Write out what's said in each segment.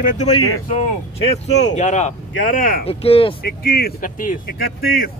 की बेदू भाई छह सौ। छह सौ। ग्यारह। ग्यारह। इक्कीस। इक्कीस। इकतीस। इकतीस।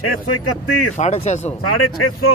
छह सौ इकतीस। साढ़े छह सौ। साढ़े छह सौ।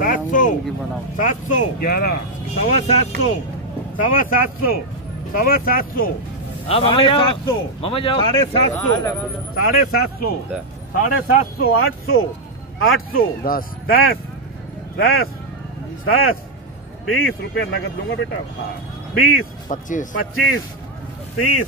सात सौ। सात सौ। ग्यारह। सवा सात सौ। सवा सात सौ। सवा सात सौ। हाँ, साढ़े सात सौ। साढ़े सात सौ। साढ़े सात सौ। साढ़े सात सौ। आठ सौ। आठ सौ। दस। दस। दस। दस। बीस रुपए नगद लूँगा बेटा। बीस। पच्चीस। पच्चीस। तीस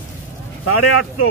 साढ़े आठ सौ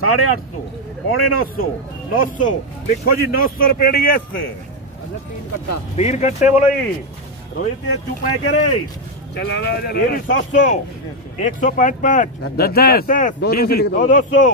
साढ़े आठ सौ पौने नौ सौ नौ सौ। लिखो जी नौ सौ रुपये डीएस तीन कट्टे बोलो जी। रोहित ये चुप है के रे? रहा ये भी सौ सौ एक सौ पाँच पाँच। दस दस दो दो सौ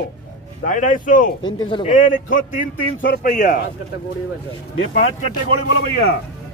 ढाई ढाई सौ। तीन तीन सौ लिखो ये लिखो तीन तीन सौ रुपया। ये पाँच कट्टे गोली बोलो भैया।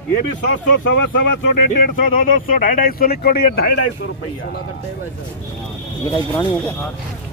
ये भी सौ सौ सवा सवा सौ डेढ़ डेढ़ सौ दो दो सौ ढाई ढाई सौ लिखो ये ढाई ढाई सौ रुपया ये पुरानी है क्या?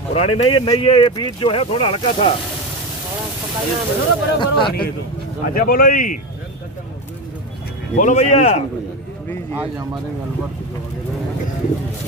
पुरानी नहीं है नहीं है ये बीज जो है थोड़ा हल्का था। अच्छा बोलो जी। बोलो भैया। आज हमारे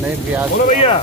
नहीं प्याज बोलो भैया।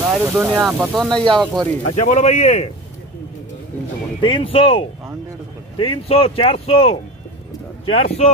सारी दुनिया पता नहीं आवक हो रही अच्छा बोलो भैया। तीन सौ हंड्रेड तीन सौ चार सौ। चार सौ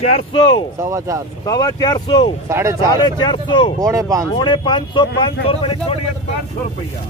चार सौ सवा चार सौ सवा चार सौ साढ़े साढ़े चार सौ पौने पाँच पौने पाँच सौ पाँच सौ रुपये छोड़िए पाँच सौ रुपया.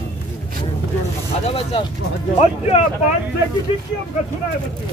अच्छा पाँच सौ की सुना है बच्चों.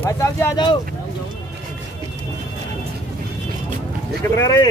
ये कितना रे.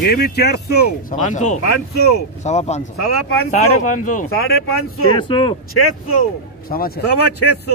ये भी चार सौ पाँच सौ पाँच सौ सवा पाँच सौ सवा पाँच साढ़े पाँच सौ साढ़े पाँच सौ छह सौ छह सौ सवा छह सवा छह सौ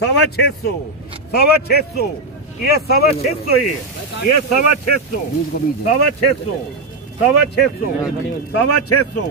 सवा छह सौ सवा छह सौ ये सवा छह सौ ये ये सवा छह सौ है। सवा छह सौ सवा छह सौ सवा छह सौ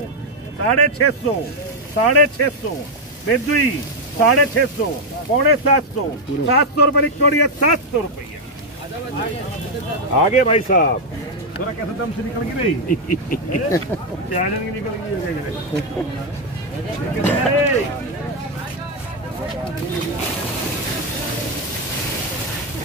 साढ़े छह सौ साढ़े छह सौ बेदुई साढ़े छह सौ पौने सात सौ सात सौ रुपये छोड़िए सात सौ रुपये आगे भाई साहब जरा कैसे दम से निकल गई नहीं प्याज नहीं निकल गई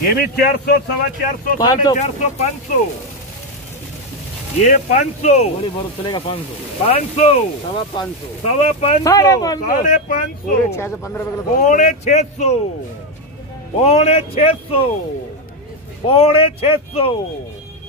ये भी चार सौ सवा चार सौ साढ़े चार सौ पाँच सौ। ये पाँच सौ। चलेगा पाँच सौ। पाँच सौ। सवा पाँच सौ। सवा पाँच सौ। साढ़े पाँच सौ। छह सौ पंद्रह रुपए पौने छह सौ। पौने छह सौ। पौने छह सौ।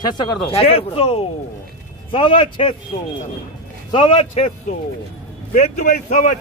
छह सौ कर दो छह सौ सवा छह सौ सवा छह सौ बेच भाई सवा